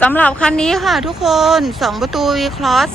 สำหรับคันนี้ค่ะทุกคน 2 ประตู V Cross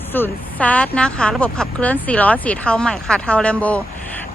3.0 Z นะคะ ระบบขับเคลื่อน 4 ล้อ สีเทาใหม่ค่ะ เทาแลมโบ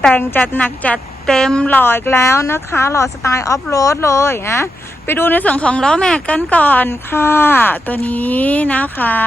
แต่งจัดหนักจัดเต็มหล่ออีกแล้วนะคะ หล่อสไตล์ออฟโรดเลยนะ ไปดูในส่วนของล้อแม็กกันก่อนค่ะ ตัวนี้นะคะ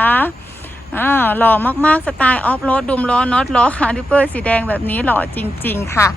อ่าหล่อมากๆ สไตล์ออฟโรดดุมล้อน็อตล้อคาร์ดิเปอร์สีแดงแบบนี้หล่อจริง ๆ ค่ะ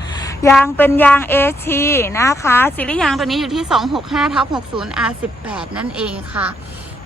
ยางเป็นยางเอชีนะคะซีรีส์ยางตัวนี้อยู่ที่ 265ทับ60 R18 นั่นเองค่ะ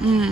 อืม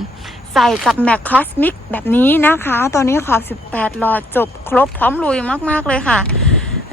ใส่กับแม็กคอสมิกแบบนี้นะคะ ตัวนี้ขอบ 18 หลอดจบครบพร้อมลุยมากๆเลยค่ะ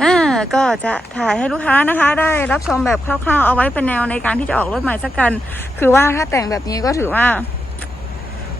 อ่าก็จะถ่ายให้ลูกค้านะคะ ได้รับชมแบบคร่าวๆ เอาไว้เป็นแนวในการที่จะออกรถใหม่สักกัน คือว่าถ้าแต่งแบบนี้ก็ถือว่า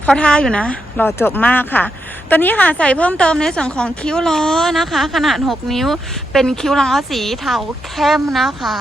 เขาท่าอยู่นะหล่อจบมากค่ะ ตัวนี้ค่ะใส่เพิ่มเติมในส่วนของคิ้วล้อนะคะ ขนาด 6 นิ้วเป็นคิ้วล้อสีเทาเข้มนะคะ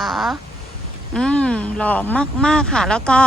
อืมหล่อมากๆค่ะ แล้วก็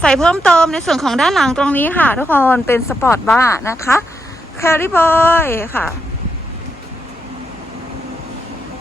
ใส่เพิ่มเติมในส่วนของด้านหลังตรงนี้ค่ะ ทุกคนเป็นสปอร์ตบ้าร์นะคะแคริบอยค่ะ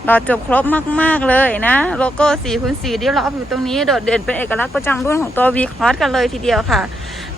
หล่อจบครบมาก ๆ เลยนะ โลโก้สีคูณสีที่ล็ออยู่ตรงนี้ โดดเด่นเป็นเอกลักษณ์ประจำรุ่นของตัว V Cross กันเลยทีเดียวค่ะ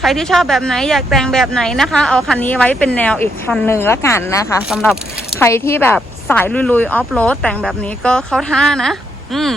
ใครที่ชอบแบบไหนอยากแต่งแบบไหนนะคะ เอาคันนี้ไว้เป็นแนวอีกคันหนึ่งละกันนะคะสำหรับใครที่แบบสายลุยๆออฟโรดแต่งแบบนี้ก็เข้าท่านะ อืม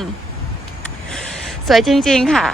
สวยจริง ๆ ค่ะ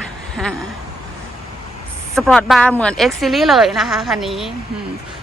สปอร์ตบาร์เหมือน X Series เลยนะคะคันนี้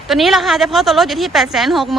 ตัวนี้ราคาเฉพาะตัวรถอยู่ที่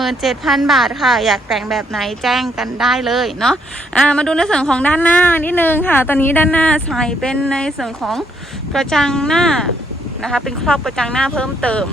867,000 บาทค่ะ อยากแต่งแบบไหนแจ้งกันได้เลยเนาะอ่ามาดูในส่วนของด้านหน้านิดนึงค่ะ ตอนนี้ด้านหน้าใส่เป็นในส่วนของกระจังหน้า นะคะ เป็นครอบกระจังหน้าเพิ่มเติม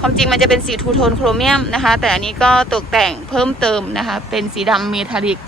ความจริงมันจะเป็นสีทูโทนโครเมียมนะคะ แต่อันนี้ก็ตกแต่งเพิ่มเติมนะคะ เป็นสีดำเมทัลลิก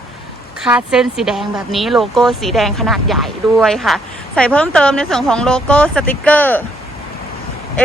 คาดเส้นสีแดงแบบนี้โลโก้สีแดงขนาดใหญ่ด้วยค่ะ ใส่เพิ่มเติมในส่วนของโลโก้สติกเกอร์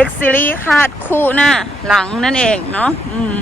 X Series คาดคู่หน้าหลังนั่นเองเนาะอืม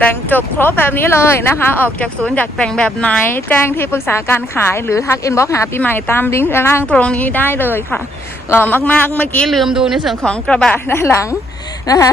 แต่งจบครบแบบนี้เลยนะคะ ออกจากศูนย์อยากแต่งแบบไหน แจ้งที่ปรึกษาการขายหรือทักอินบ็อกหาปีใหม่ตามลิงก์ด้านล่างตรงนี้ได้เลยค่ะหล่อมากๆ เมื่อกี้ลืมดูในส่วนของกระบะด้านหลังนะคะ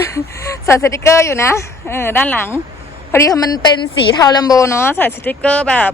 ใส่สติกเกอร์อยู่นะเออด้านหลัง พอดีมันเป็นสีเทาลัมโบเนาะใส่สติกเกอร์แบบ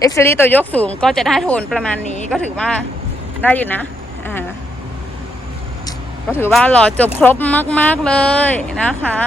เอ็กซ์ลีตัวยกสูงก็จะได้โทนประมาณนี้ก็ถือว่าได้อยู่นะอ่าก็ถือว่าหล่อจบครบมาก ๆเลยนะคะ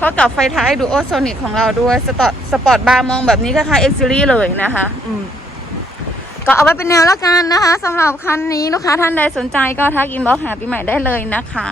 เข้ากับไฟท้ายดูโอโซนิกของเราด้วยสปอร์ตสปอร์ตบาร์มองแบบนี้ก็คล้ายเอ็กซ์ซีเลยนะคะอืมก็เอาไว้เป็นแนวละกันนะคะสำหรับคันนี้ลูกค้าท่านใดสนใจก็ทักอินบ็อกหาปีใหม่ได้เลยนะคะ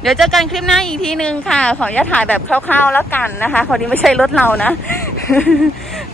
เดี๋ยวเจอกันคลิปหน้าอีกทีนึงค่ะ ขออนุญาตถ่ายแบบคร่าวๆแล้วกันนะคะคนนี้ไม่ใช่รถเรานะ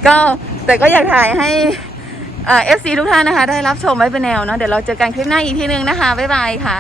ก็แต่ก็อยากถ่ายให้เอฟซีทุกท่านนะคะ ได้รับชมไว้เป็นแนวเนาะเดี๋ยวเราเจอกันคลิปหน้าอีกทีนึงนะคะบ๊ายบายค่ะ